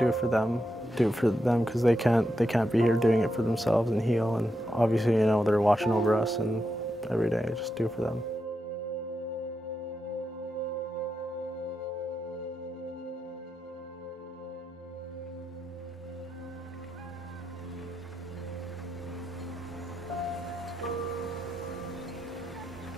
Do it for them, do it for them because they can't they can't be here doing it for themselves and heal. And obviously, you know, they're watching over us and every day. Just do it for them.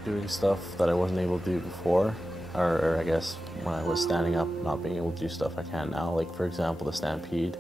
Doing stuff that I wasn't able to do before, or, or, I guess when I was standing up, not being able to do stuff I can now. Like for example, the Stampede.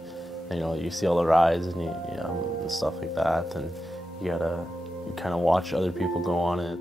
And, you know, you see all the rides and you, you know, and stuff like that, and you gotta you kind of watch other people go on it.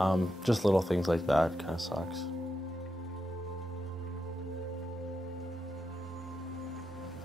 Um, just little things like that kind of sucks.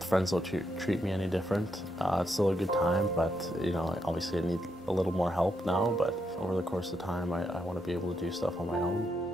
Friends don't treat, me any different. Uh, it's still a good time, but you know, obviously I need a little more help now. But over the course of time, I, I want to be able to do stuff on my own.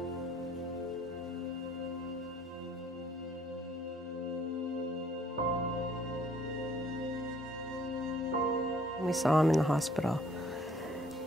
Saw him in the hospital.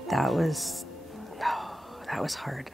That was, oh, that was hard.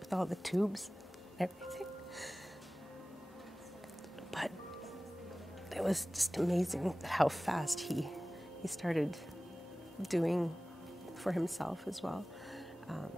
With all the tubes and everything. But it was just amazing how fast he, he started doing for himself as well. Um,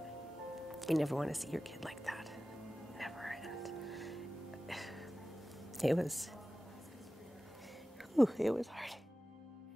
you never want to see your kid like that. Never. And it was, whew, it was hard.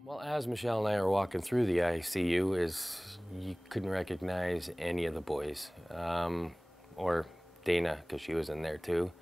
Well, as Michelle and I are walking through the ICU, is you couldn't recognize any of the boys, um, or Dayna, because she was in there too.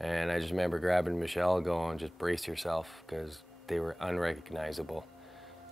And I just remember grabbing Michelle, going, "Just brace yourself," because they were unrecognizable.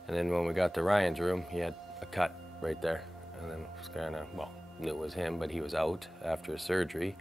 And then when we got to Ryan's room, he had a cut right there, and then was kind of well, knew it was him, but he was out after a surgery.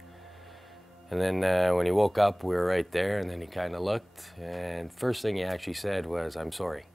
And then uh, when he woke up, we were right there, and then he kind of looked, and first thing he actually said was, "I'm sorry."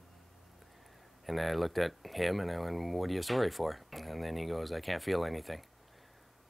And I looked at him and I went, what are you sorry for? And then he goes, I can't feel anything.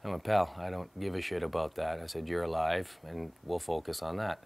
I went, pal, I don't give a shit about that. I said, you're alive and we'll focus on that.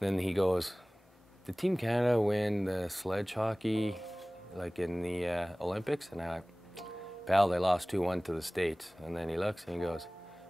Then he goes, did Team Canada win the sledge hockey like in the uh, Olympics? And I pal, they lost 2-1 to the States. And then he looks and he goes,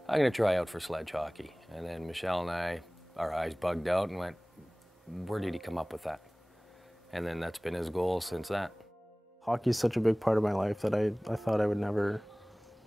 I'm gonna try out for sledge hockey. And then Michelle and I, our eyes bugged out and went, where did he come up with that? And then that's been his goal since that. Hockey is such a big part of my life that I, I thought I would never,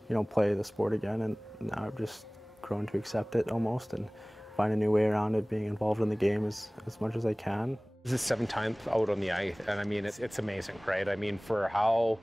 you know, play the sport again. And now I've just grown to accept it almost and find a new way around it, being involved in the game as, as much as I can. This is seventh time out on the ice, and I mean, it's, it's amazing, right? I mean, for how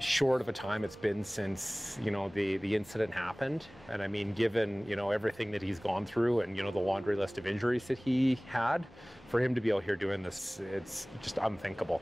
short of a time it's been since you know the the incident happened. And i mean given you know everything that he's gone through and you know the laundry list of injuries that he had for him to be out here doing this it's just unthinkable.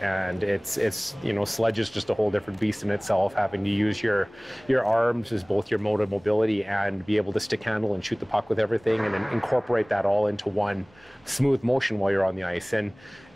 And it's it's you know sledge is just a whole different beast in itself having to use your your arms as both your motor mobility and be able to stick handle and shoot the puck with everything and incorporate that all into one smooth motion while you're on the ice. And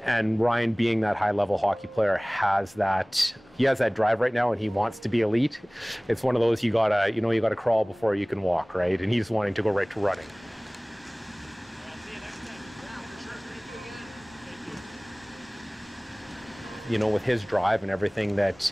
and Ryan being that high level hockey player has that he has that drive right now and he wants to be elite. It's one of those you gotta, you know, you gotta crawl before you can walk, right? And he's wanting to go right to running. You know, with his drive and everything that,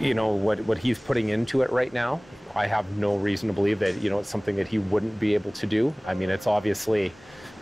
you know, what, what he's putting into it right now, I have no reason to believe that, you know, it's something that he wouldn't be able to do. I mean, it's obviously,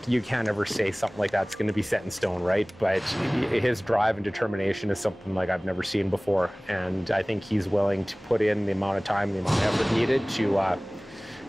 you can't ever say something like that's going to be set in stone, right? But his drive and determination is something like I've never seen before, and I think he's willing to put in the amount of time, the amount of effort needed to uh,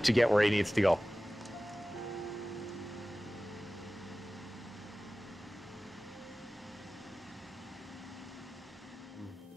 to get where he needs to go.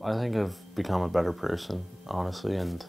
I think I've become a better person, honestly, and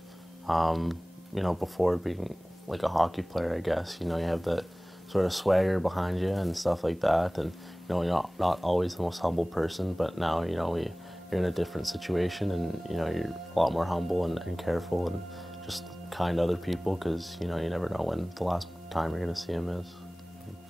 um, you know, before being like a hockey player, I guess you know you have that sort of swagger behind you and stuff like that. And you know, you're not, not always the most humble person, but now you know we, you're in a different situation, and you know you're a lot more humble and, and careful and just kind to other people because you know you never know when the last time you're gonna see them is.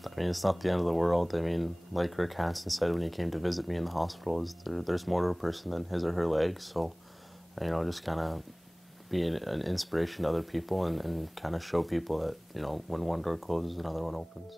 I mean, it's not the end of the world. I mean, like Rick Hansen said when he came to visit me in the hospital, is there, there's more to a person than his or her legs. So, you know, just kind of be an, inspiration to other people and, and kind of show people that, you know, when one door closes, another one opens.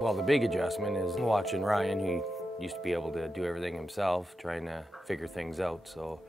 Well, the big adjustment is watching Ryan, who used to be able to do everything himself, trying to figure things out. So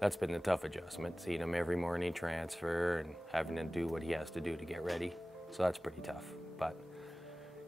that's been the tough adjustment, seeing him every morning transfer and having to do what he has to do to get ready. So that's pretty tough. But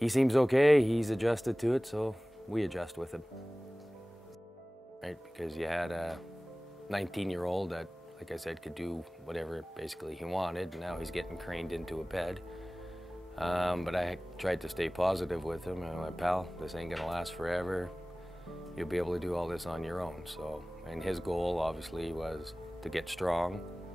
he seems okay. He's adjusted to it, so we adjust with him. Right? Because you had a 19 year old that, like I said, could do whatever basically he wanted. And now he's getting craned into a bed. Um, but I tried to stay positive with him. I'm like, pal, this ain't gonna last forever. You'll be able to do all this on your own. So, and his goal obviously was to get strong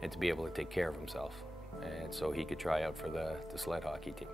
and to be able to take care of himself. And so he could try out for the, the sled hockey team.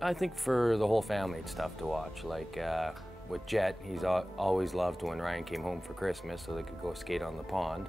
I think for the whole family, it's tough to watch. Like uh, with Jet, he's always loved when Ryan came home for Christmas so they could go skate on the pond.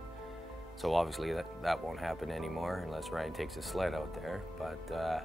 So obviously that, that won't happen anymore unless Ryan takes his sled out there. But uh,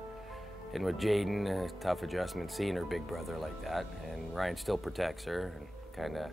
and with Jaden, a tough adjustment seeing her big brother like that. And Ryan still protects her and kind of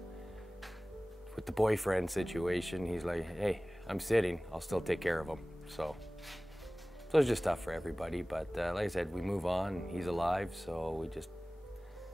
with the boyfriend situation, he's like, hey, I'm sitting, I'll still take care of him. So, so it's just tough for everybody. But uh, like I said, we move on. He's alive, so we just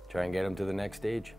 try and get him to the next stage.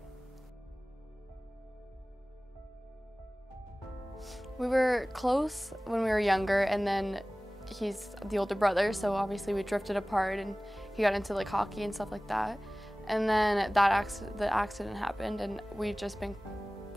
We were close when we were younger, and then he's the older brother, so obviously we drifted apart and he got into like hockey and stuff like that. And then that accident, the accident happened and we've just been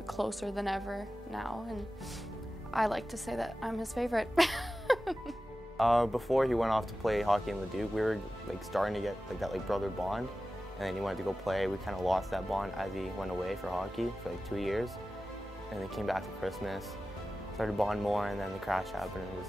closer than ever now. And I like to say that I'm his favorite. uh, before he went off to play hockey in Leduc, we were like starting to get like that like brother bond. And then he wanted to go play. We kind of lost that bond as he went away for hockey for like two years. And then came back for Christmas, started bond more, and then the crash happened. And it was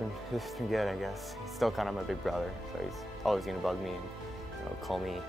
been, it's been good, I guess. He's still kind of my big brother, so he's always gonna bug me and you know, call me,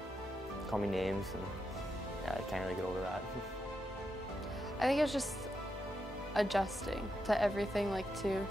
call me names, and yeah, I can't really get over that. I think it's just adjusting to everything, like to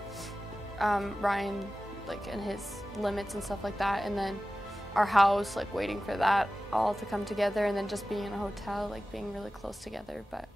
um, Ryan, like and his limits and stuff like that, and then our house, like waiting for that all to come together, and then just being in a hotel, like being really close together, but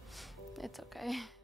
it's okay.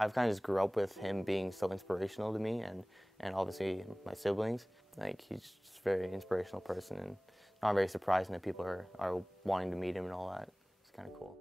I've kind of just grew up with him being so inspirational to me, and and obviously my siblings. Like he's just a very inspirational person, and not very surprising that people are, are wanting to meet him and all that. It's kind of cool.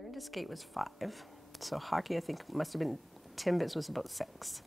Learned to skate was five, so hockey I think must have been Timbits was about six.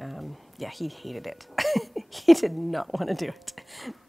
Um, yeah, he hated it. he did not want to do it.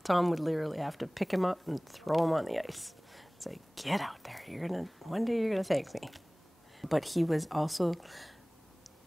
Tom would literally have to pick him up and throw him on the ice. Say, get out there. You're gonna one day you're gonna thank me. But he was also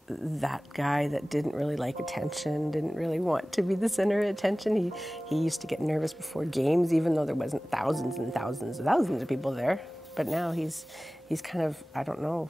that guy that didn't really like attention, didn't really want to be the center of attention. He, he used to get nervous before games, even though there wasn't thousands and thousands and thousands of people there. But now he's, he's kind of, I don't know,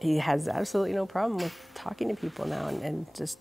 he has absolutely no problem with talking to people now. And, and just,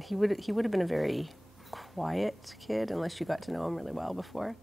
he would, he would have been a very quiet kid unless you got to know him really well before.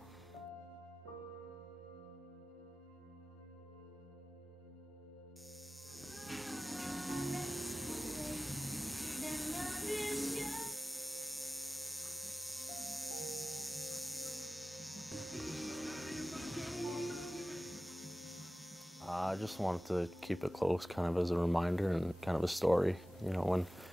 I just wanted to keep it close, kind of as a reminder and kind of a story. You know, when, you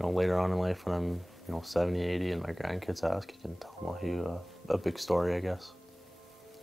know, later on in life when I'm, you know, 70, 80 and my grandkids ask, you can tell them a, uh, a big story, I guess.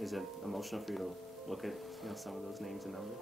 Is it emotional for you to look at, you know, some of those names and numbers?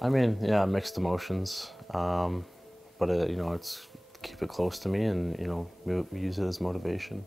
I mean, yeah, mixed emotions. Um, but, it, you know, it's keep it close to me and, you know, use it as motivation.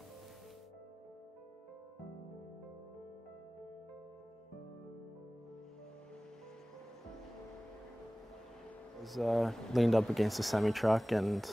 Was uh, leaned up against a semi truck and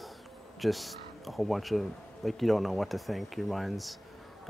just a whole bunch of like you don't know what to think. Your mind's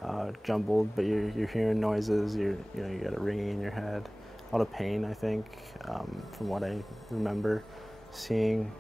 uh, jumbled, but you're you're hearing noises. You're you know you got a ringing in your head. A lot of pain, I think, um, from what I remember, seeing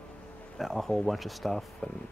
a whole bunch of stuff. And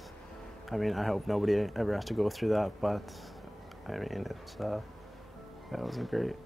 I mean, I hope nobody ever has to go through that. But I mean, it's uh, that wasn't great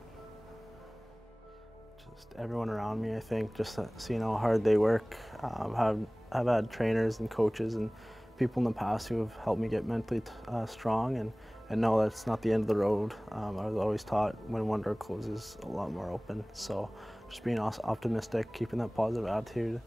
just everyone around me, I think, just seeing how hard they work. Um, have, I've had trainers and coaches and people in the past who have helped me get mentally uh, strong and, and know that's not the end of the road. Um, I was always taught when one door closes, a lot more open. So just being optimistic, keeping that positive attitude.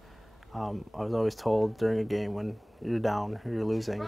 Um, I was always told during a game when you're down you're losing,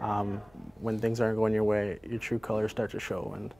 um, when things aren't going your way, your true colors start to show. And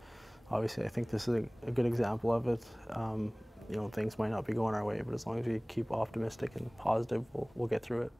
obviously, I think this is a, a good example of it. Um, you know things might not be going our way, but as long as we keep optimistic and positive, we'll we'll get through it.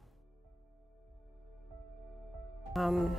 Um,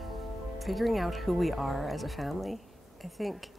figuring out who we are as a family. I think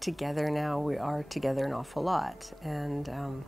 together now we are together an awful lot, and um,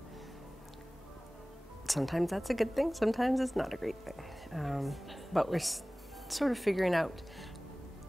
sometimes that's a good thing. Sometimes it's not a great thing. Um, but we're sort of figuring out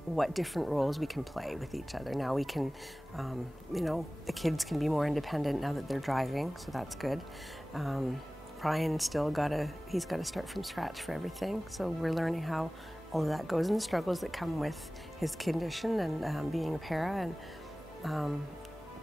what different roles we can play with each other. Now we can, um, you know, the kids can be more independent now that they're driving, so that's good. Um, Ryan still got to, he's got to start from scratch for everything, so we're learning how all of that goes and the struggles that come with his condition and um, being a para. And, um,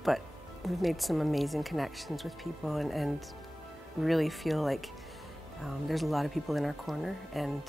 but we've made some amazing connections with people and, and really feel like um, there's a lot of people in our corner and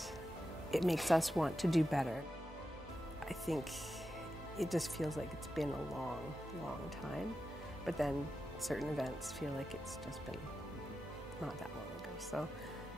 it makes us want to do better. I think it just feels like it's been a long, long time, but then certain events feel like it's just been not that long ago. So,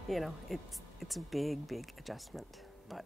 you know, it's it's a big, big adjustment, but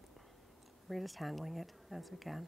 we're just handling it as we can.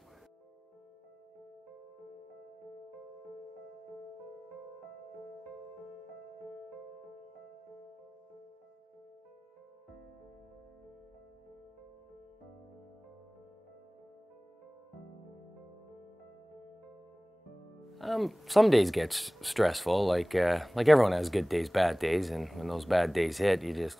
Um, some days get stressful, like uh, like everyone has good days, bad days, and when those bad days hit, you just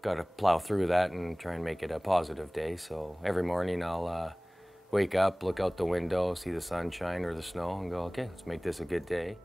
got to plow through that and try and make it a positive day. So every morning I'll uh, wake up, look out the window, see the sunshine or the snow, and go, okay, let's make this a good day.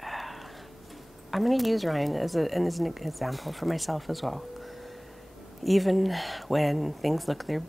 I'm to use Ryan as, a, as an example for myself as well. Even when things look their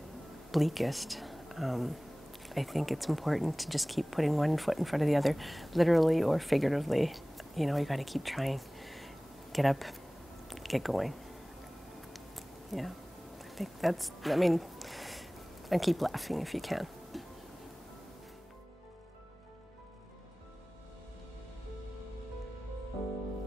bleakest, um, I think it's important to just keep putting one foot in front of the other, literally or figuratively. You know, you got to keep trying. Get up, get going. Yeah, I think that's, I mean, and keep laughing if you can.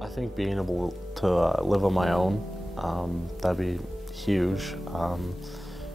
I think being able to uh, live on my own, um, that'd be huge. Um,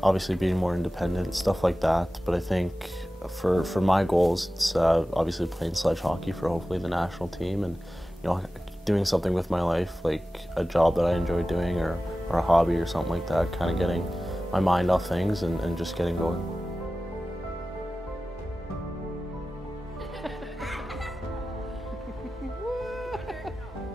obviously being more independent, stuff like that. But I think for, for my goals, it's uh, obviously playing sledge hockey for hopefully the national team and, you know, doing something with my life, like a job that I enjoy doing or, or a hobby or something like that, kind of getting my mind off things and, and just getting going.